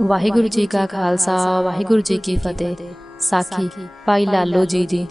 ਵਾਹਿਗੁਰੂ ਜੀ ਕਾ ਖਾਲਸਾ ਵਾਹਿਗੁਰੂ ਜੀ ਕੀ ਫਤਿਹ। ਸਾਖੀ ਭਾਈ ਲਾਲੋ ਜੀ ਦੀ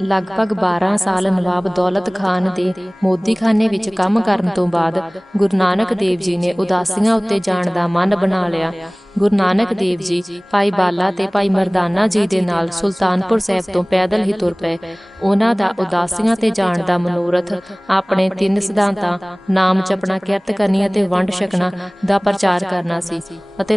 ਲਗਭਗ 12 ਸਾਲ ਨਵਾਬ ਦੌਲਤ ਖਾਨ ਦੇ ਮੋਦੀਖਾਨੇ ਵਿੱਚ ਕੰਮ ਕਰਨ ਤੋਂ ਬਾਅਦ ਗੁਰੂ ਨਾਨਕ ਦੇਵ ਜੀ ਨੇ ਉਦਾਸੀਆਂ ਉੱਤੇ ਜਾਣ ਦਾ ਮਨ ਬਣਾ ਲਿਆ। ਗੁਰੂ ਨਾਨਕ ਦੇਵ ਜੀ ਭਾਈ ਬਾਲਾ ਤੇ ਭਾਈ ਮਰਦਾਨਾ ਜੀ ਦੇ ਨਾਲ ਸੁਲਤਾਨਪੁਰ ਸਾਹਿਬ ਤੋਂ ਪੈਦਲ ਹੀ ਤੁਰ ਪਏ। ਉਹਨਾਂ ਦਾ ਉਦਾਸੀਆਂ ਤੇ ਜਾਣ ਦਾ ਮਨੋਰਥ ਆਪਣੇ ਤਿੰਨ ਸਿਧਾਂਤਾਂ ਨਾਮ ਜਪਣਾ ਕਿਰਤ ਕਰਨੀ ਅਤੇ ਵੰਡ ਛਕਣਾ ਦਾ ਪ੍ਰਚਾਰ ਕਰਨਾ ਸੀ ਅਤੇ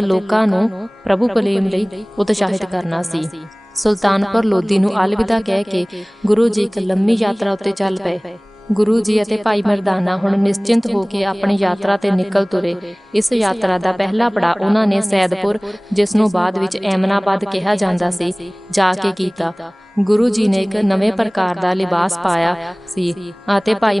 ਲੋਕਾਂ ਨੂੰ ਪ੍ਰਭੂ ਕਲੇਮ ਲਈ ਉਤਸ਼ਾਹਿਤ ਕਰਨਾ ਸੀ ਸੁਲਤਾਨਪੁਰ ਲੋਧੀ ਨੂੰ ਅਲਵਿਦਾ ਕਹਿ ਕੇ ਗੁਰੂ ਜੀ ਇੱਕ ਲੰਮੀ ਯਾਤਰਾ ਉੱਤੇ ਚੱਲ ਪਏ। ਗੁਰੂ ਜੀ ਅਤੇ ਭਾਈ ਮਰਦਾਨਾ ਹੁਣ ਨਿਸ਼ਚਿੰਤ ਹੋ ਕੇ ਆਪਣੀ ਯਾਤਰਾ ਤੇ ਨਿਕਲ ਤੁਰੇ। ਇਸ ਯਾਤਰਾ ਦਾ ਪਹਿਲਾ ਪੜਾ ਉਹਨਾਂ ਨੇ ਸੈਦਪੁਰ ਜਿਸ ਨੂੰ ਬਾਅਦ ਵਿੱਚ ਐਮਨਾਬਾਦ ਕਿਹਾ ਜਾਂਦਾ ਸੀ। ਜਾ ਕੇ ਕੀਤਾ। ਗੁਰੂ ਜੀ ਨੇ ਇੱਕ ਨਵੇਂ ਪ੍ਰਕਾਰ ਦਾ ਲਿਬਾਸ ਪਾਇਆ ਸੀ ਅਤੇ ਭਾਈ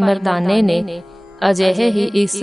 ਮਰਦਾਨੇ ਨੇ ਅਜਿਹੇ ਹੀ ਇਸ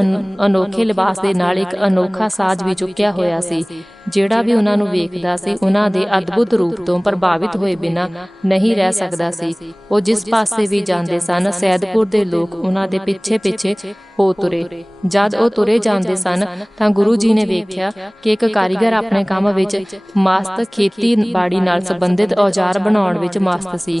ਅਨੋਖੇ ਲਿਬਾਸ ਦੇ ਨਾਲ ਇੱਕ ਅਨੋਖਾ ਸਾਜ਼ ਵੀ ਚੁੱਕਿਆ ਹੋਇਆ ਸੀ, ਜਿਹੜਾ ਵੀ ਉਹਨਾਂ ਨੂੰ ਵੇਖਦਾ ਸੀ, ਉਹਨਾਂ ਦੇ ਅਦਭੁਤ ਰੂਪ ਤੋਂ ਪ੍ਰਭਾਵਿਤ ਹੋਏ ਬਿਨਾਂ ਨਹੀਂ ਰਹਿ ਸਕਦਾ ਸੀ। ਉਹ ਜਿਸ ਪਾਸੇ ਵੀ ਜਾਂਦੇ ਸਨ, ਸੈਦਪੁਰ ਦੇ ਲੋਕ ਉਹਨਾਂ ਦੇ ਪਿੱਛੇ ਪਿੱਛੇ ਹੋ ਤੁਰੇ। ਜਦ ਉਹ ਤੁਰੇ ਜਾਂਦੇ ਸਨ, ਤਾਂ ਗੁਰੂ ਜੀ ਨੇ ਵੇਖਿਆ ਕਿ ਇੱਕ ਕਾਰੀਗਰ ਆਪਣੇ ਕੰਮ ਵਿੱਚ ਮਸਤ ਖੇਤੀਬਾੜੀ ਨਾਲ ਸੰਬੰਧਿਤ ਔਜ਼ਾਰ ਬਣਾਉਣ ਵਿੱਚ ਮਸਤ ਸੀ।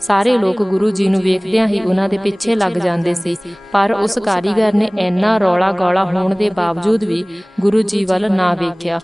ਸਾਰੇ ਲੋਕ ਗੁਰੂ ਜੀ ਨੂੰ ਵੇਖਦਿਆਂ ਹੀ ਉਹਨਾਂ ਦੇ ਪਿੱਛੇ ਲੱਗ ਜਾਂਦੇ ਸੀ, ਪਰ ਉਸ ਕਾਰੀਗਰ ਨੇ ਇੰਨਾ ਰੌਲਾ ਗੌਲਾ ਹੋਣ ਦੇ ਬਾਵਜੂਦ ਵੀ ਗੁਰੂ ਜੀ ਵੱਲ ਨਾ ਵੇਖਿਆ।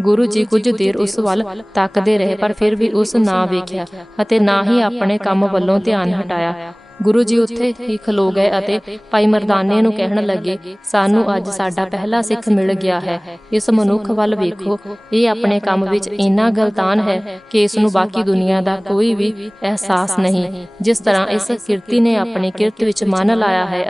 ਗੁਰੂ ਜੀ ਕੁਝ ਦੇਰ ਉਸ ਵੱਲ ਤੱਕਦੇ ਰਹੇ, ਪਰ ਫਿਰ ਵੀ ਉਸ ਨਾ ਵੇਖਿਆ ਅਤੇ ਨਾ ਹੀ ਆਪਣੇ ਕੰਮ ਵੱਲੋਂ ਧਿਆਨ ਹਟਾਇਆ। ਗੁਰੂ ਜੀ ਉੱਥੇ ਹੀ ਖਲੋ ਗਏ ਅਤੇ ਭਾਈ ਮਰਦਾਨੇ ਨੂੰ ਕਹਿਣ ਲੱਗੇ, ਸਾਨੂੰ ਅੱਜ ਸਾਡਾ ਪਹਿਲਾ ਸਿੱਖ ਮਿਲ ਗਿਆ ਹੈ। ਇਸ ਮਨੁੱਖ ਵੱਲ ਵੇਖੋ। ਇਹ ਆਪਣੇ ਕੰਮ ਵਿੱਚ ਇੰਨਾ ਗਲਤਾਨ ਹੈ ਕਿ ਇਸ ਨੂੰ ਬਾਕੀ ਦੁਨੀਆ ਦਾ ਕੋਈ ਵੀ ਅਹਿਸਾਸ ਨਹੀਂ। ਜਿਸ ਤਰ੍ਹਾਂ ਇਸ ਕਿਰਤੀ ਨੇ ਆਪਣੀ ਕਿਰਤ ਵਿੱਚ ਮਨ ਲਾਇਆ ਹੈ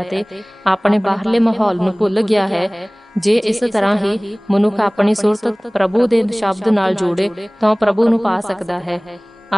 ਅਤੇ ਆਪਣੇ ਬਾਹਰਲੇ ਮਾਹੌਲ ਨੂੰ ਭੁੱਲ ਗਿਆ ਹੈ, ਜੇ ਇਸ ਤਰ੍ਹਾਂ ਹੀ ਮਨੁੱਖ ਆਪਣੀ ਸੁਰਤ ਪ੍ਰਭੂ ਦੇ ਸ਼ਬਦ ਨਾਲ ਜੋੜੇ, ਤਾਂ ਪ੍ਰਭੂ ਨੂੰ ਪਾ ਸਕਦਾ ਹੈ।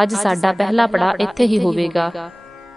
ਅੱਜ ਸਾਡਾ ਪਹਿਲਾ ਪੜਾ ਇੱਥੇ ਹੀ ਹੋਵੇਗਾ।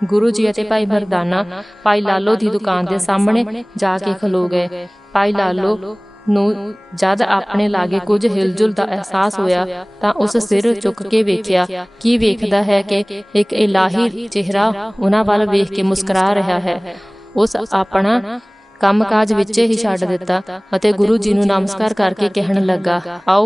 ਗੁਰੂ ਜੀ ਅਤੇ ਭਾਈ ਮਰਦਾਨਾ, ਭਾਈ ਲਾਲੋ ਦੀ ਦੁਕਾਨ ਦੇ ਸਾਹਮਣੇ ਜਾ ਕੇ ਖਲੋ ਗਏ। ਭਾਈ ਲਾਲੋ ਨੂੰ ਜਦ ਆਪਣੇ ਲਾਗੇ ਕੁਝ ਹਿਲਜੁਲ ਦਾ ਅਹਿਸਾਸ ਹੋਇਆ ਤਾਂ ਉਸ ਸਿਰ ਚੁੱਕ ਕੇ ਵੇਖਿਆ, ਕੀ ਵੇਖਦਾ ਹੈ ਕਿ ਇੱਕ ਇਲਾਹੀ ਚਿਹਰਾ ਉਹਨਾਂ ਵੱਲ ਵੇਖ ਕੇ ਮੁਸਕਰਾ ਰਿਹਾ ਹੈ। ਉਸ ਆਪਣਾ ਕੰਮਕਾਜ ਵਿੱਚ ਹੀ ਛੱਡ ਦਿੱਤਾ ਅਤੇ ਗੁਰੂ ਜੀ ਨੂੰ ਨਮਸਕਾਰ ਕਰਕੇ ਕਹਿਣ ਲੱਗਾ, ਆਓ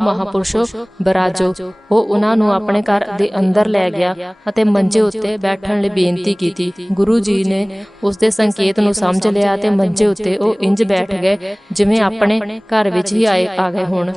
ਮਹਾਪੁਰਸ਼ੋ, ਬਰਾਜੋ, ਉਹ ਉਹਨਾਂ ਨੂੰ ਆਪਣੇ ਘਰ ਦੇ ਅੰਦਰ ਲੈ ਗਿਆ ਅਤੇ ਮੰਜੇ ਉੱਤੇ ਬੈਠਣ ਲਈ ਬੇਨਤੀ ਕੀਤੀ। ਗੁਰੂ ਜੀ ਨੇ ਉਸ ਦੇ ਸੰਕੇਤ ਨੂੰ ਸਮਝ ਲਿਆ ਅਤੇ ਮੰਜੇ ਉੱਤੇ ਉਹ ਇੰਜ ਬੈਠ ਗਏ, ਜਿਵੇਂ ਆਪਣੇ ਘਰ ਵਿੱਚ ਹੀ ਆਏ, ਆ ਗਏ ਹੋਣ।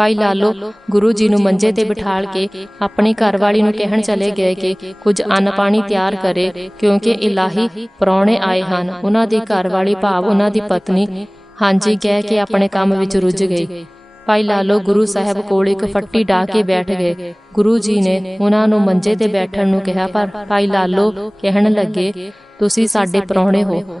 ਭਾਈ ਲਾਲੋ ਗੁਰੂ ਜੀ ਨੂੰ ਮੰਜੇ ਤੇ ਬਿਠਾਲ ਕੇ ਆਪਣੀ ਘਰਵਾਲੀ ਨੂੰ ਕਹਿਣ ਚਲੇ ਗਏ ਕਿ ਕੁਝ ਅੰਨ ਪਾਣੀ ਤਿਆਰ ਕਰੇ ਕਿਉਂਕਿ ਇਲਾਹੀ ਪਰੌਣੇ ਆਏ ਹਨ ਉਹਨਾਂ ਦੀ ਘਰਵਾਲੀ ਭਾਵ ਉਹਨਾਂ ਦੀ ਪਤਨੀ ਹਾਂਜੀ ਕਹਿ ਕੇ ਆਪਣੇ ਕੰਮ ਵਿੱਚ ਰੁੱਝ ਗਈ ਭਾਈ ਲਾਲੋ ਗੁਰੂ ਸਾਹਿਬ ਕੋਲ ਇੱਕ ਫੱਟੀ ਢਾ ਕੇ ਬੈਠ ਗਏ। ਗੁਰੂ ਜੀ ਨੇ ਉਹਨਾਂ ਨੂੰ ਮੰਜੇ ਤੇ ਬੈਠਣ ਨੂੰ ਕਿਹਾ, ਪਰ ਭਾਈ ਲਾਲੋ, ਕਹਿਣ ਲੱਗੇ, ਤੁਸੀਂ ਸਾਡੇ ਪ੍ਰਾਹੁਣੇ ਹੋ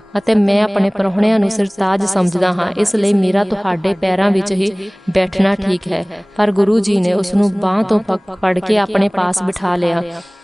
ਅਤੇ ਮੈਂ ਆਪਣੇ ਪ੍ਰਾਹੁਣਿਆਂ ਨੂੰ ਸਰਤਾਜ ਸਮਝਦਾ ਹਾਂ, ਇਸ ਲਈ ਮੇਰਾ ਤੁਹਾਡੇ ਪੈਰਾਂ ਵਿੱਚ ਹੀ ਬੈਠਣਾ ਠੀਕ ਹੈ। ਪਰ ਗੁਰੂ ਜੀ ਨੇ ਉਸ ਨੂੰ ਬਾਹ ਤੋਂ ਫੜ ਕੇ ਆਪਣੇ ਪਾਸ ਬਿਠਾ ਲਿਆ।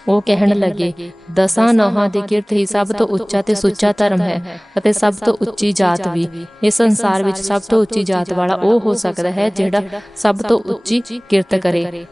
ਉਹ ਕਹਿਣ ਲੱਗੇ, ਦਸਾਂ ਨੌਹਾਂ ਦੀ ਕਿਰਤ ਹੀ ਸਭ ਤੋਂ ਉੱਚਾ ਤੇ ਸੁੱਚਾ ਧਰਮ ਹੈ ਅਤੇ ਸਭ ਤੋਂ ਉੱਚੀ ਜਾਤ ਵੀ। ਇਸ ਸੰਸਾਰ ਵਿੱਚ ਸਭ ਤੋਂ ਉੱਚੀ ਜਾਤ ਵਾਲਾ ਉਹ ਹੋ ਸਕਦਾ ਹੈ ਜਿਹੜਾ ਸਭ ਤੋਂ ਉੱਚੀ ਕਿਰਤ ਕਰੇ।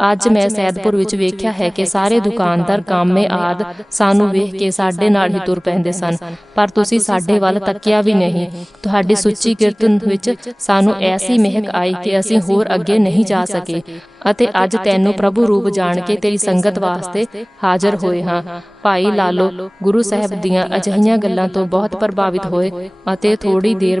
ਅੱਜ ਮੈਂ ਸੈਦਪੁਰ ਵਿੱਚ ਵੇਖਿਆ ਹੈ ਕਿ ਸਾਰੇ ਦੁਕਾਨਦਾਰ ਕਾਮੇ ਆਦ ਸਾਨੂੰ ਵੇਖ ਕੇ ਸਾਡੇ ਨਾਲ ਹੀ ਤੁਰ ਪੈਂਦੇ ਸਨ। ਪਰ ਤੁਸੀਂ ਸਾਡੇ ਵੱਲ ਤੱਕਿਆ ਵੀ ਨਹੀਂ। ਤੁਹਾਡੀ ਸੁੱਚੀ ਕੀਰਤਨ ਵਿੱਚ ਸਾਨੂੰ ਐਸੀ ਮਹਿਕ ਆਈ ਕਿ ਅਸੀਂ ਹੋਰ ਅੱਗੇ ਨਹੀਂ ਜਾ ਸਕੇ ਅਤੇ ਅੱਜ ਤੈਨੂੰ ਪ੍ਰਭੂ ਰੂਪ ਜਾਣ ਕੇ ਤੇਰੀ ਸੰਗਤ ਵਾਸਤੇ ਹਾਜ਼ਰ ਹੋਏ ਹਾਂ। ਭਾਈ ਲਾਲੋ ਗੁਰੂ ਸਾਹਿਬ ਦੀਆਂ ਅਜਿਹੀਆਂ ਗੱਲਾਂ ਤੋਂ ਬਹੁਤ ਪ੍ਰਭਾਵਿਤ ਹੋਏ ਅਤੇ ਥੋੜੀ ਦੇਰ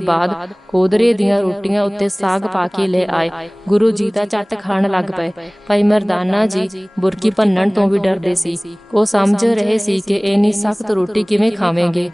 ਬਾਅਦ ਕੋਦਰੇ ਦੀਆਂ ਰੋਟੀਆਂ ਉੱਤੇ ਸਾਗ ਪਾ ਕੇ ਲੈ ਆਏ ਗੁਰੂ ਜੀ ਤਾਂ ਝੱਟ ਖਾਣ ਲੱਗ ਪਏ ਭਾਈ ਮਰਦਾਨਾ ਜੀ, ਬੁਰਕੀ ਭੰਨਣ ਤੋਂ ਵੀ ਡਰਦੇ ਸੀ। ਉਹ ਸਮਝ ਰਹੇ ਸੀ ਕਿ ਇੰਨੀ ਸਖਤ ਰੋਟੀ ਕਿਵੇਂ ਖਾਵੇਂਗੇ।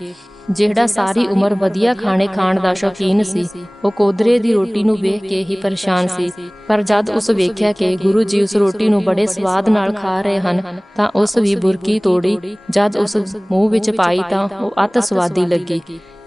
ਜਿਹੜਾ ਸਾਰੀ ਉਮਰ ਵਧੀਆ ਖਾਣੇ ਖਾਣ ਦਾ ਸ਼ੌਕੀਨ ਸੀ, ਉਹ ਕੋਦਰੇ ਦੀ ਰੋਟੀ ਨੂੰ ਵੇਖ ਕੇ ਹੀ ਪਰੇਸ਼ਾਨ ਸੀ। ਪਰ ਜਦ ਉਸ ਵੇਖਿਆ ਕਿ ਗੁਰੂ ਜੀ ਉਸ ਰੋਟੀ ਨੂੰ ਬੜੇ ਸਵਾਦ ਨਾਲ ਖਾ ਰਹੇ ਹਨ, ਤਾਂ ਉਸ ਵੀ ਬੁਰਕੀ ਤੋੜੀ। ਜਦ ਉਸ ਮੂੰਹ ਵਿੱਚ ਪਾਈ ਤਾਂ ਉਹ ਅਤ ਸਵਾਦੀ ਲੱਗੀ।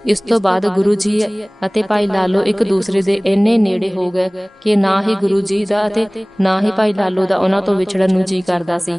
ਇਸ ਤੋਂ ਬਾਅਦ ਗੁਰੂ ਜੀ ਅਤੇ ਭਾਈ ਲਾਲੋ ਇੱਕ ਦੂਸਰੇ ਦੇ ਇੰਨੇ ਨੇੜੇ ਹੋ ਗਏ ਕਿ ਨਾ ਹੀ ਗੁਰੂ ਜੀ ਦਾ ਅਤੇ ਨਾ ਹੀ ਭਾਈ ਲਾਲੋ ਦਾ ਉਹਨਾਂ ਤੋਂ ਵਿਛੜਨ ਨੂੰ ਜੀ ਕਰਦਾ ਸੀ।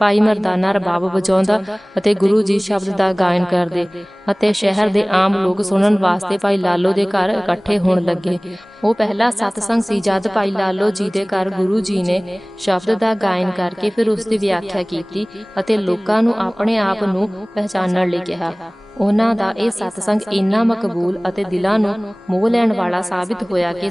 ਭਾਈ ਮਰਦਾਨਾ ਰਬਾਬ ਵਜਾਉਂਦਾ ਅਤੇ ਗੁਰੂ ਜੀ ਸ਼ਬਦ ਦਾ ਗਾਇਨ ਕਰਦੇ ਅਤੇ ਸ਼ਹਿਰ ਦੇ ਆਮ ਲੋਕ ਸੁਣਨ ਵਾਸਤੇ ਭਾਈ ਲਾਲੋ ਦੇ ਘਰ ਇਕੱਠੇ ਹੋਣ ਲੱਗੇ। ਉਹ ਪਹਿਲਾ ਸਤਸੰਗ ਸੀ ਜਦ ਭਾਈ ਲਾਲੋ ਜੀ ਦੇ ਘਰ ਗੁਰੂ ਜੀ ਨੇ ਸ਼ਬਦ ਦਾ ਗਾਇਨ ਕਰਕੇ ਫਿਰ ਉਸ ਦੀ ਵਿਆਖਿਆ ਕੀਤੀ ਅਤੇ ਲੋਕਾਂ ਨੂੰ ਆਪਣੇ ਆਪ ਨੂੰ ਪਹਿਚਾਨਣ ਲਈ ਕਿਹਾ। ਉਹਨਾਂ ਦਾ ਇਹ ਸਤਸੰਗ ਇੰਨਾ ਮਕਬੂਲ ਅਤੇ ਦਿਲਾਂ ਨੂੰ ਮੋਹ ਲੈਣ ਵਾਲਾ ਸਾਬਿਤ ਹੋਇਆ ਕਿ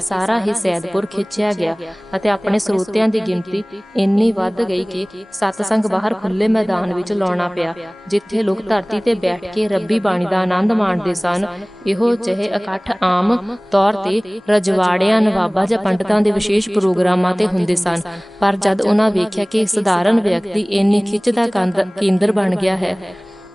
ਸਾਰਾ ਹੀ ਸੈਦਪੁਰ ਖਿੱਚਿਆ ਗਿਆ ਅਤੇ ਆਪਣੇ ਸਰੋਤਿਆਂ ਦੀ ਗਿਣਤੀ ਇੰਨੀ ਵੱਧ ਗਈ ਕਿ ਸਤਸੰਗ ਬਾਹਰ ਖੁੱਲੇ ਮੈਦਾਨ ਵਿੱਚ ਲਾਉਣਾ ਪਿਆ, ਜਿੱਥੇ ਲੋਕ ਧਰਤੀ ਤੇ ਬੈਠ ਕੇ ਰੱਬੀ ਬਾਣੀ ਦਾ ਆਨੰਦ ਮਾਣਦੇ ਸਨ। ਇਹੋ ਜਿਹੇ ਇਕੱਠ ਆਮ ਤੌਰ ਤੇ ਰਜਵਾੜਿਆਂ, ਨਵਾਬਾਂ ਜਾਂ ਪੰਡਤਾਂ ਦੇ ਵਿਸ਼ੇਸ਼ ਪ੍ਰੋਗਰਾਮਾਂ ਤੇ ਹੁੰਦੇ ਸਨ। ਪਰ ਜਦ ਉਹਨਾਂ ਵੇਖਿਆ ਕਿ ਸਧਾਰਨ ਵਿਅਕਤੀ ਇੰਨੀ ਖਿੱਚ ਦਾ ਕੰਦ- ਕੇਂਦਰ ਬਣ ਗਿਆ ਹੈ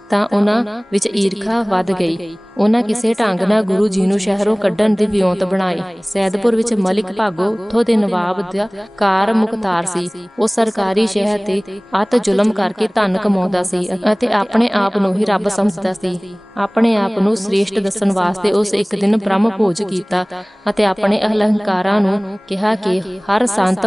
ਤਾਂ ਉਹਨਾਂ ਵਿੱਚ ਈਰਖਾ ਵੱਧ ਗਈ। ਉਹਨਾਂ ਕਿਸੇ ਢੰਗ ਨਾਲ ਗੁਰੂ ਜੀ ਨੂੰ ਸ਼ਹਿਰੋਂ ਕੱਢਣ ਦੀ ਵਿਉਂਤ ਬਣਾਈ। ਸੈਦਪੁਰ ਵਿੱਚ ਮਲਿਕ ਭਾਗੋ ਉਥੋਂ ਦੇ ਨਵਾਬ ਦਾ ਕਾਰ ਮੁਖਤਾਰ ਸੀ। ਉਹ ਸਰਕਾਰੀ ਸ਼ਹਿਰ ਤੇ ਅਤ ਜ਼ੁਲਮ ਕਰਕੇ ਧਨ ਕਮਾਉਂਦਾ ਸੀ ਅਤੇ ਆਪਣੇ ਆਪ ਨੂੰ ਹੀ ਰੱਬ ਸਮਝਦਾ ਸੀ। ਆਪਣੇ ਆਪ ਨੂੰ ਸ੍ਰੇਸ਼ਟ ਦੱਸਣ ਵਾਸਤੇ ਉਸ ਇੱਕ ਦਿਨ ਬ੍ਰਹਮ ਭੋਜ ਕੀਤਾ ਅਤੇ ਆਪਣੇ ਅਹੰਕਾਰਾਂ ਨੂੰ ਕਿਹਾ ਕਿ ਹਰ ਸੰਤ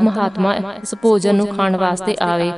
ਮਹਾਤਮਾ ਇਸ ਭੋਜਨ ਨੂੰ ਖਾਣ ਵਾਸਤੇ ਆਵੇ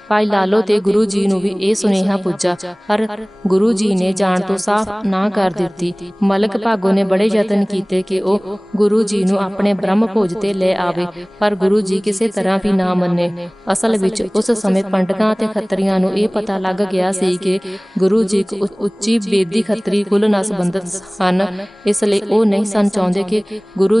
ਭਾਈ ਲਾਲੋ ਤੇ ਗੁਰੂ ਜੀ ਨੂੰ ਵੀ ਇਹ ਸੁਨੇਹਾ ਪੁੱਜਾ। ਪਰ ਗੁਰੂ ਜੀ ਨੇ ਜਾਣ ਤੋਂ ਸਾਫ਼ ਨਾ ਕਰ ਦਿੱਤੀ। ਮਲਕ ਭਾਗੋ ਨੇ ਬੜੇ ਯਤਨ ਕੀਤੇ ਕਿ ਉਹ ਗੁਰੂ ਜੀ ਨੂੰ ਆਪਣੇ ਬ੍ਰਹਮ ਭੋਜ ਤੇ ਲੈ ਆਵੇ, ਪਰ ਗੁਰੂ ਜੀ ਕਿਸੇ ਤਰ੍ਹਾਂ ਵੀ ਨਾ ਮੰਨੇ। ਅਸਲ ਵਿੱਚ ਉਸ ਸਮੇਂ ਪੰਡਤਾਂ ਤੇ ਖੱਤਰੀਆਂ ਨੂੰ ਇਹ ਪਤਾ ਲੱਗ ਗਿਆ ਸੀ ਕਿ ਗੁਰੂ ਜੀ ਇੱਕ ਉੱਚੀ ਬੇਦੀ ਖੱਤਰੀ ਕੁਲ ਨਾਲ ਸੰਬੰਧਿਤ ਹਨ ਇਸ ਲਈ ਉਹ ਨਹੀਂ ਸਨ ਚਾਹੁੰਦੇ ਕਿ ਗੁਰੂ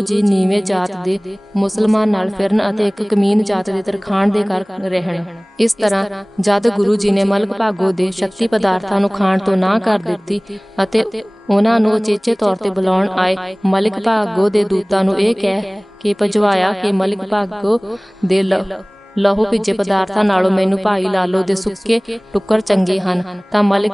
ਜੀ ਨੀਵੇਂ ਜਾਤ ਦੇ ਮੁਸਲਮਾਨ ਨਾਲ ਫਿਰਨ ਅਤੇ ਇੱਕ ਕਮੀਨ ਜਾਤ ਦੇ ਤਰਖਾਣ ਦੇ ਕਰ ਰਹਿਣ। ਇਸ ਤਰ੍ਹਾਂ ਜਦ ਗੁਰੂ ਜੀ ਨੇ ਮਲਕ ਭਾਗੋ ਦੇ ਸ਼ਕਤੀ ਪਦਾਰਥਾਂ ਨੂੰ ਖਾਣ ਤੋਂ ਨਾ ਕਰ ਦਿੱਤੀ ਅਤੇ ਉਹਨਾਂ ਨੂੰ ਉਚੇਚੇ ਤੌਰ ਤੇ ਬੁਲਾਉਣ ਆਏ, ਮਲਿਕ ਭਾਗੋ ਦੇ ਦੂਤਾਂ ਨੂੰ ਇਹ ਕਹਿ ਕੇ ਭਜਵਾਇਆ ਕਿ ਮਲਿਕ ਭਾਗੋ ਦੇ ਲ- ਲਹੂ ਭਿੱਜੇ ਪਦਾਰਥਾਂ ਨਾਲੋਂ ਮੈਨੂੰ ਭਾਈ ਲਾਲੋ ਦੇ ਸੁੱਕੇ ਟੁੱਕਰ ਚੰਗੇ ਹਨ, ਤਾਂ ਮਲਿਕ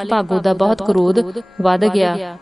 ਭਾਗੋ ਦਾ ਬਹੁਤ ਕ੍ਰੋਧ ਵੱਧ ਗਿਆ।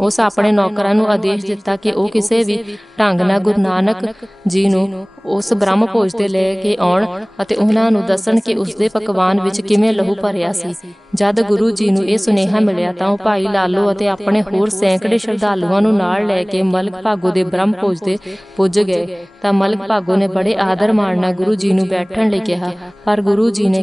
ਉਸ ਆਪਣੇ ਨੌਕਰਾਂ ਨੂੰ ਆਦੇਸ਼ ਦਿੱਤਾ ਕਿ ਉਹ ਕਿਸੇ ਵੀ ਢੰਗ ਨਾਲ ਗੁਰੂ ਨਾਨਕ ਜੀ ਨੂੰ ਉਸ ਬ੍ਰਹਮ ਭੋਜ ਤੇ ਲੈ ਕੇ ਆਉਣ ਅਤੇ ਉਹਨਾਂ ਨੂੰ ਦੱਸਣ ਕਿ ਉਸ ਦੇ ਪਕਵਾਨ ਵਿੱਚ ਕਿਵੇਂ ਲਹੂ ਭਰਿਆ ਸੀ। ਜਦ ਗੁਰੂ ਜੀ ਨੂੰ ਇਹ ਸੁਨੇਹਾ ਮਿਲਿਆ ਤਾਂ ਉਹ ਭਾਈ ਲਾਲੋ ਅਤੇ ਆਪਣੇ ਹੋਰ ਸੈਂਕੜੇ ਸ਼ਰਧਾਲੂਆਂ ਨੂੰ ਨਾਲ ਲੈ ਕੇ ਮਲਕ ਭਾਗੋ ਦੇ ਬ੍ਰਹਮ ਭੋਜ ਤੇ ਪੁੱਜ ਗਏ। ਤਾਂ ਮਲਕ ਭਾਗੋ ਨੇ ਬੜੇ ਆਦਰ ਮਾਣ ਨਾਲ ਗੁਰੂ ਜੀ ਨੂੰ ਬੈਠਣ ਲਈ ਕਿਹਾ, ਪਰ ਗੁਰੂ ਜੀ ਨੇ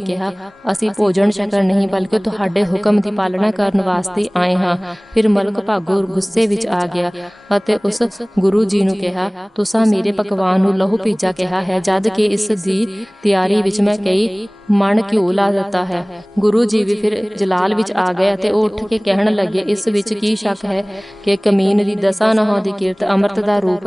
ਕਿਹਾ, ਅਸੀਂ ਭੋਜਨ ਛਕਣ ਨਹੀਂ, ਬਲਕਿ ਤੁਹਾਡੇ ਹੁਕਮ ਦੀ ਪਾਲਣਾ ਕਰਨ ਵਾਸਤੇ ਆਏ ਹਾਂ। ਫਿਰ ਮਲਕ ਭਾਗੋ ਗੁੱਸੇ ਵਿੱਚ ਆ ਗਿਆ ਅਤੇ ਉਸ ਗੁਰੂ ਜੀ ਨੂੰ ਕਿਹਾ, ਤੁਸੀਂ ਮੇਰੇ ਪਕਵਾਨ ਨੂੰ ਲਹੂ ਪੀਜਾ ਕਿਹਾ ਹੈ, ਜਦ ਕਿ ਇਸ ਦੀ ਤਿਆਰੀ ਵਿੱਚ ਮੈਂ ਕਈ ਮਨ ਘਿਓ ਲਾ ਦਿੱਤਾ ਹੈ। ਗੁਰੂ ਜੀ ਵੀ ਫਿਰ ਜਲਾਲ ਵਿੱਚ ਆ ਗਏ ਅਤੇ ਉਹ ਉੱਠ ਕੇ ਕਹਿਣ ਲੱਗੇ, ਇਸ ਵਿੱਚ ਕੀ ਸ਼ੱਕ ਹੈ ਕਿ ਕਮੀਨ ਦੀ ਦਸਾਂ ਨਹਾਂ ਦੀ ਕੀਰਤ ਅੰਮ੍ਰਿਤ ਦਾ ਰੂਪ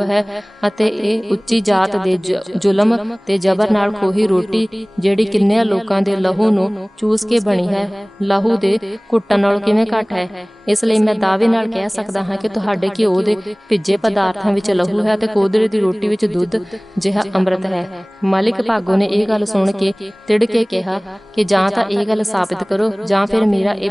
ਹੈ ਅਤੇ ਇਹ ਉੱਚੀ ਜਾਤ ਦੇ ਜ਼ੁਲਮ ਤੇ ਜ਼ਬਰ ਨਾਲ ਖੋਹੀ ਰੋਟੀ ਜਿਹੜੀ ਕਿੰਨਿਆਂ ਲੋਕਾਂ ਦੇ ਲਹੂ ਨੂੰ ਚੂਸ ਕੇ ਬਣੀ ਹੈ, ਲਹੂ ਦੇ ਘੁੱਟਣ ਨਾਲ ਕਿਵੇਂ ਘੱਟ ਹੈ? ਇਸ ਲਈ ਮੈਂ ਦਾਅਵੇ ਨਾਲ ਕਹਿ ਸਕਦਾ ਹਾਂ ਕਿ ਤੁਹਾਡੇ ਘਿਓ ਦੇ ਭਿੱਜੇ ਪਦਾਰਥਾਂ ਵਿੱਚ ਲਹੂ ਹੈ ਤੇ ਕੋਦਰੇ ਦੀ ਰੋਟੀ ਵਿੱਚ ਦੁੱਧ ਜਿਹਾ ਅੰਮ੍ਰਿਤ ਹੈ। ਮਾਲਿਕ ਭਾਗੋ ਨੇ ਇਹ ਗੱਲ ਸੁਣ ਕੇ ਤਿੜ ਕੇ ਕਿਹਾ ਕਿ ਜਾਂ ਤਾਂ ਇਹ ਗੱਲ ਸਾਬਿਤ ਕਰੋ ਜਾਂ ਫਿਰ ਮੇਰਾ ਇਹ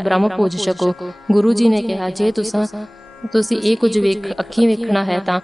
ਬ੍ਰਹਮ ਪੂਜ ਸਕੋ। ਗੁਰੂ ਜੀ ਨੇ ਕਿਹਾ ਜੇ ਤੁਸੀਂ ਤੁਸੀਂ ਇਹ ਕੁਝ ਵੇਖ ਅੱਖੀਂ ਵੇਖਣਾ ਹੈ ਤਾਂ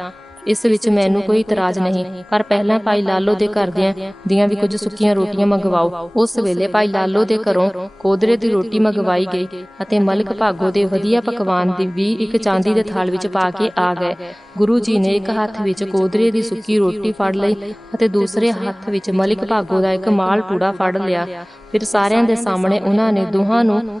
ਇਸ ਵਿੱਚ ਮੈਨੂੰ ਕੋਈ ਇਤਰਾਜ਼ ਨਹੀਂ। ਪਰ ਪਹਿਲਾਂ ਭਾਈ ਲਾਲੋ ਦੇ ਘਰ ਦੀਆਂ ਦੀਆਂ ਵੀ ਕੁਝ ਸੁੱਕੀਆਂ ਰੋਟੀਆਂ ਮੰਗਵਾਓ। ਉਸ ਵੇਲੇ ਭਾਈ ਲਾਲੋ ਦੇ ਘਰੋਂ ਕੋਦਰੇ ਦੀ ਰੋਟੀ ਮੰਗਵਾਈ ਗਈ ਅਤੇ ਮਲਕ ਭਾਗੋ ਦੇ ਵਧੀਆ ਪਕਵਾਨ ਦੀ ਵੀ ਇੱਕ ਚਾਂਦੀ ਦੇ ਥਾਲ ਵਿੱਚ ਪਾ ਕੇ ਆ ਗਏ। ਗੁਰੂ ਜੀ ਨੇ ਇੱਕ ਹੱਥ ਵਿੱਚ ਕੋਦਰੇ ਦੀ ਸੁੱਕੀ ਰੋਟੀ ਫੜ ਲਈ ਅਤੇ ਦੂਸਰੇ ਹੱਥ ਵਿੱਚ ਮਲਿਕ ਭਾਗੋ ਦਾ ਇੱਕ ਮਾਲ ਪੂੜਾ ਫੜ ਲਿਆ। ਫਿਰ ਸਾਰਿਆਂ ਦੇ ਸਾਹਮਣੇ ਉਹਨਾਂ ਨੇ ਦੋਹਾਂ ਨੂੰ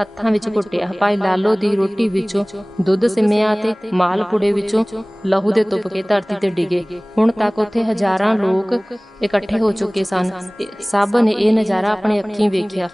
ਹੱਥਾਂ ਵਿੱਚ ਘੁੱਟਿਆ। ਭਾਈ ਲਾਲੋ ਦੀ ਰੋਟੀ ਵਿੱਚੋਂ ਦੁੱਧ ਸਿਮਿਆ ਤੇ ਮਾਲ ਪੂੜੇ ਵਿੱਚੋਂ ਲਹੂ ਦੇ ਤੁਪ ਕੇ ਧਰਤੀ ਤੇ ਡਿਗੇ। ਹੁਣ ਤੱਕ ਉੱਥੇ ਹਜ਼ਾਰਾਂ ਲੋਕ ਇਕੱਠੇ ਹੋ ਚੁੱਕੇ ਸਨ। ਸਭ ਨੇ ਇਹ ਨਜ਼ਾਰਾ ਆਪਣੇ ਅੱਖੀਂ ਵੇਖਿਆ।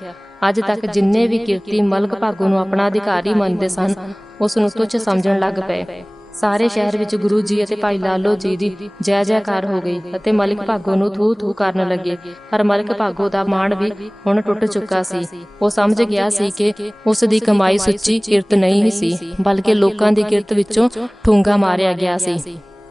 ਅੱਜ ਤੱਕ ਜਿੰਨੇ ਵੀ ਕਿਰਤੀ ਮਲਕ ਭਾਗੋ ਨੂੰ ਆਪਣਾ ਅਧਿਕਾਰੀ ਮੰਨਦੇ ਸਨ ਉਸ ਨੂੰ ਤੁੱਛ ਸਮਝਣ ਲੱਗ ਪਏ। ਸਾਰੇ ਸ਼ਹਿਰ ਵਿੱਚ ਗੁਰੂ ਜੀ ਅਤੇ ਭਾਈ ਲਾਲੋ ਜੀ ਦੀ ਜੈ ਜੈਕਾਰ ਹੋ ਗਈ ਅਤੇ ਮਲਿਕ ਭਾਗੋ ਨੂੰ ਥੂ ਥੂ ਕਰਨ ਲੱਗੇ। ਪਰ ਮਲਿਕ ਭਾਗੋ ਦਾ ਮਾਣ ਵੀ ਹੁਣ ਟੁੱਟ ਚੁੱਕਾ ਸੀ। ਉਹ ਸਮਝ ਗਿਆ ਸੀ ਕਿ ਉਸ ਦੀ ਕਮਾਈ ਸੁੱਚੀ ਕਿਰਤ ਨਹੀਂ ਸੀ, ਬਲਕਿ ਲੋਕਾਂ ਦੀ ਕਿਰਤ ਵਿੱਚੋਂ ਠੂੰਗਾ ਮਾਰਿਆ ਗਿਆ ਸੀ।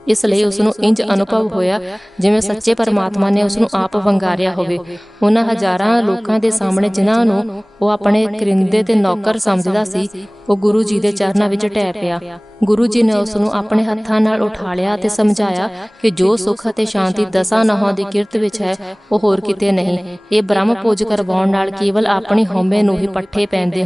ਇਸ ਲਈ ਉਸ ਨੂੰ ਇੰਜ ਅਨੁਭਵ ਹੋਇਆ ਜਿਵੇਂ ਸੱਚੇ ਪਰਮਾਤਮਾ ਨੇ ਉਸ ਨੂੰ ਆਪ ਵੰਗਾਰਿਆ ਹੋਵੇ। ਉਹਨਾਂ ਹਜ਼ਾਰਾਂ ਲੋਕਾਂ ਦੇ ਸਾਹਮਣੇ ਜਿਨ੍ਹਾਂ ਨੂੰ ਉਹ ਆਪਣੇ ਕਰਿੰਦੇ ਤੇ ਨੌਕਰ ਸਮਝਦਾ ਸੀ, ਉਹ ਗੁਰੂ ਜੀ ਦੇ ਚਰਨਾਂ ਵਿੱਚ ਟਹਿ ਪਿਆ। ਗੁਰੂ ਜੀ ਨੇ ਉਸ ਨੂੰ ਆਪਣੇ ਹੱਥਾਂ ਨਾਲ ਉਠਾ ਲਿਆ ਤੇ ਸਮਝਾਇਆ ਕਿ ਜੋ ਸੁੱਖ ਅਤੇ ਸ਼ਾਂਤੀ ਦਸਾਂ ਨਹਾਂ ਦੀ ਕਿਰਤ ਵਿੱਚ ਹੈ, ਉਹ ਹੋਰ ਕਿਤੇ ਨਹੀਂ। ਇਹ ਬ੍ਰਹਮ ਪੂਜ ਕਰਵਾਉਣ ਨਾਲ ਕੇਵਲ ਆਪਣੀ ਹਉਮੈ ਨੂੰ ਹੀ ਪੱਠੇ ਪੈਂਦੇ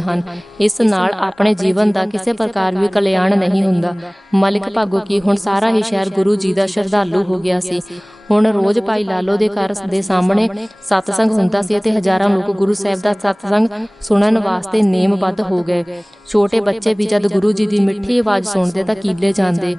ਹਨ। ਇਸ ਨਾਲ ਆਪਣੇ ਜੀਵਨ ਦਾ ਕਿਸੇ ਪ੍ਰਕਾਰ ਵੀ ਕਲਿਆਣ ਨਹੀਂ ਹੁੰਦਾ। ਮਲਿਕ ਭਾਗੋ ਕੀ ਹੁਣ ਸਾਰਾ ਹੀ ਸ਼ਹਿਰ ਗੁਰੂ ਜੀ ਦਾ ਸ਼ਰਧਾਲੂ ਹੋ ਗਿਆ ਸੀ। ਹੁਣ ਰੋਜ਼ ਭਾਈ ਲਾਲੋ ਦੇ ਘਰ ਦੇ ਸਾਹਮਣੇ ਸਤਸੰਗ ਹੁੰਦਾ ਸੀ ਅਤੇ ਹਜ਼ਾਰਾਂ ਲੋਕ ਗੁਰੂ ਸਾਹਿਬ ਦਾ ਸਤਸੰਗ ਸੁਣਨ ਵਾਸਤੇ ਨੇਮਬੱਧ ਹੋ ਗਏ। ਛੋਟੇ ਬੱਚੇ ਵੀ ਜਦ ਗੁਰੂ ਜੀ ਦੀ ਮਿੱਠੀ ਆਵਾਜ਼ ਸੁਣਦੇ ਤਾਂ ਕੀਲੇ ਜਾਂਦੇ।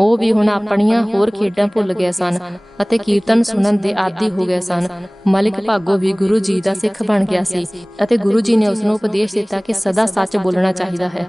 ਉਹ ਵੀ ਹੁਣ ਆਪਣੀਆਂ ਹੋਰ ਖੇਡਾਂ ਭੁੱਲ ਗਏ ਸਨ ਅਤੇ ਕੀਰਤਨ ਸੁਣਨ ਦੇ ਆਦੀ ਹੋ ਗਏ ਸਨ। ਮਲਿਕ ਭਾਗੋ ਵੀ ਗੁਰੂ ਜੀ ਦਾ ਸਿੱਖ ਬਣ ਗਿਆ ਸੀ ਅਤੇ ਗੁਰੂ ਜੀ ਨੇ ਉਸ ਨੂੰ ਉਪਦੇਸ਼ ਦਿੱਤਾ ਕਿ ਸਦਾ ਸੱਚ ਬੋਲਣਾ ਚਾਹੀਦਾ ਹੈ।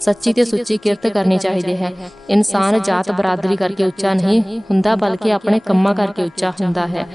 ਸੱਚੀ ਤੇ ਸੁੱਚੀ ਕਿਰਤ ਕਰਨੀ ਚਾਹੀਦੀ ਹੈ। ਇਨਸਾਨ ਜਾਤ ਬਰਾਦਰੀ ਕਰਕੇ ਉੱਚਾ ਨਹੀਂ ਹੁੰਦਾ ਬਲਕਿ ਆਪਣੇ ਕੰਮਾਂ ਕਰਕੇ ਉੱਚਾ ਹੁੰਦਾ ਹੈ।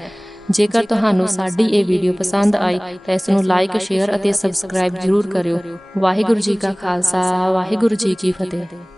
ਜੇਕਰ ਤੁਹਾਨੂੰ ਸਾਡੀ ਇਹ ਵੀਡੀਓ ਪਸੰਦ ਆਈ ਤਾਂ ਇਸ ਨੂੰ ਲਾਈਕ ਸ਼ੇਅਰ ਅਤੇ ਸਬਸਕ੍ਰਾਈਬ ਜ਼ਰੂਰ ਕਰਿਓ ਵਾਹਿਗੁਰੂ ਜੀ ਕਾ ਖਾਲਸਾ ਵਾਹਿਗੁਰੂ ਜੀ ਕੀ ਫਤਿਹ